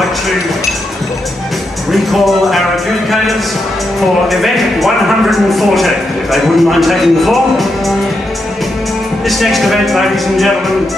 like to recall our adjudicators for event 114, if they wouldn't mind taking the floor. This next event, ladies and gentlemen,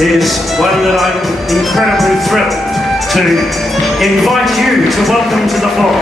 is one that I'm incredibly thrilled to invite you to welcome to the floor.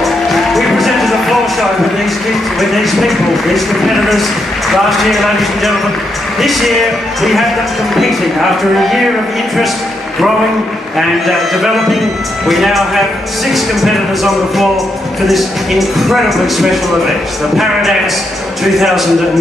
We presented a floor show with these kids, with these people, these competitors last year, ladies and gentlemen. This year we have them competing after a year of interest growing and uh, developing. We now have six competitors on the floor for this incredibly special event, the Paradance 2019.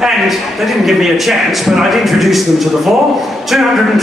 And they didn't give me a chance, but I'd introduce them to the floor. 212,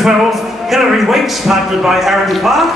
Hilary Weeks, partnered by Aaron Clark.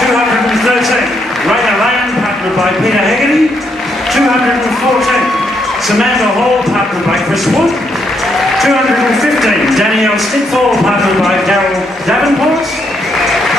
213, Raina Lane, partnered by Peter Hegarty. 214, Samantha Hall, partnered by Chris Wood. 215, Danielle Stickfall, partnered by Daryl Davenport.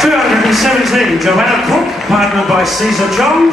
217, Joanna Cook, partnered by Caesar John.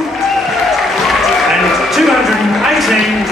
And 218,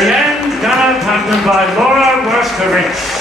Leanne Gunner, partnered by Laura Worskovich.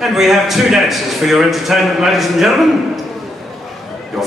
And we have two dances for your entertainment, ladies and gentlemen.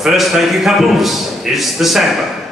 First thank you couples is the Samba.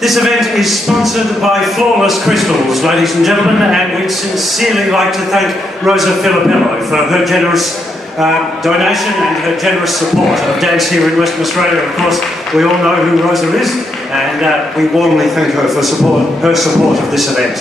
This event is sponsored by Flawless Crystals, ladies and gentlemen, and we'd sincerely like to thank Rosa Filippello for her generous uh, donation and her generous support of dance here in Western Australia. Of course, we all know who Rosa is, and uh, we warmly thank her for support, her support of this event.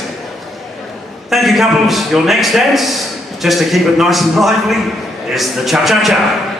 Thank you, couples. Your next dance, just to keep it nice and lively, is the cha-cha-cha.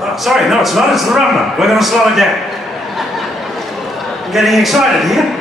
Oh, sorry, no, it's not. It's the rumba. We're going to slow it down. I'm getting excited here.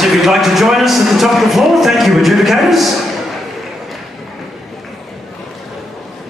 If you'd like to join us at the top of the floor, thank you, adjudicators.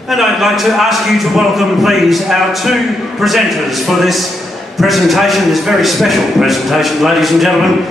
And I'd like to ask you to welcome, please, our two presenters for this presentation, this very special presentation, ladies and gentlemen.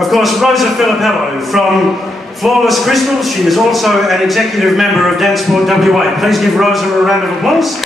Of course, Rosa Filippello from Flawless Crystals. She is also an executive member of Dancesport WA. Please give Rosa a round of applause.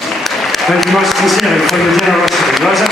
Thank you most sincerely for your generosity, Rosa.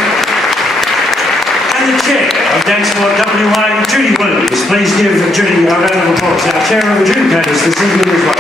And the chair of Dancesport WA, Judy Williams. Please give Judy a round of applause, our chair of adjudicators this evening as well.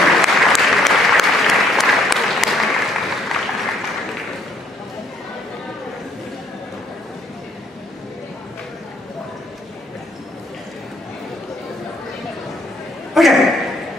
Okay.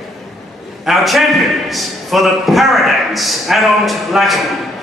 Our champions for the Paradance Adult Latin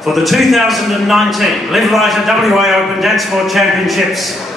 for the 2019 Live Lighter WA Open Dance Sport Championships.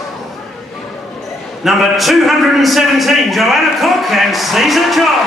Number 217, Joanna Cook and Caesar John.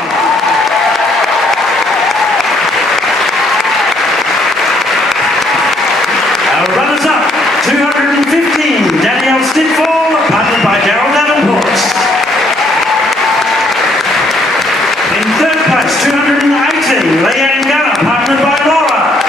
Our runners-up, 215, Danielle Stitfall, partnered by Daryl Davenport. In third place, 218, Leanne Gunner, partnered by Laura.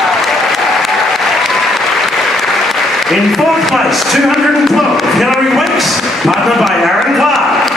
In fourth place, 212, Hilary Weeks, partnered by Aaron Clark.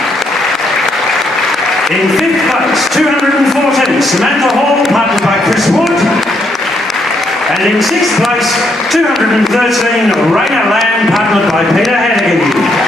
In fifth place, 214, Samantha Hall, partnered by Chris Wood. And in sixth place, 213, Raina Lamb, partnered by Peter Hannigan.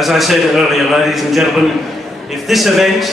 As I said earlier, ladies and gentlemen, if this event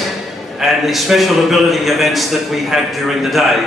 and the special ability events that we had during the day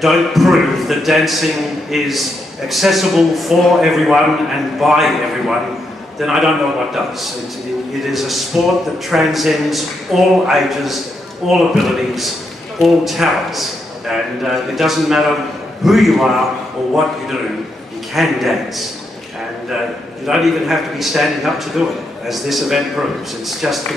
don't prove that dancing is accessible for everyone and by everyone, then I don't know what does. It, it is a sport that transcends all ages, all abilities, all talents. And uh, it doesn't matter who you are or what you do, you can dance. And uh, you don't even have to be standing up to do it, as this event proves. It's just the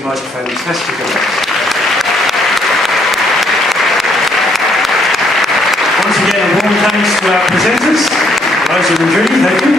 most fantastic event. Once again, a warm thanks to our presenters, Rosa and thank you,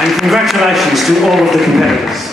and congratulations to all of the competitors.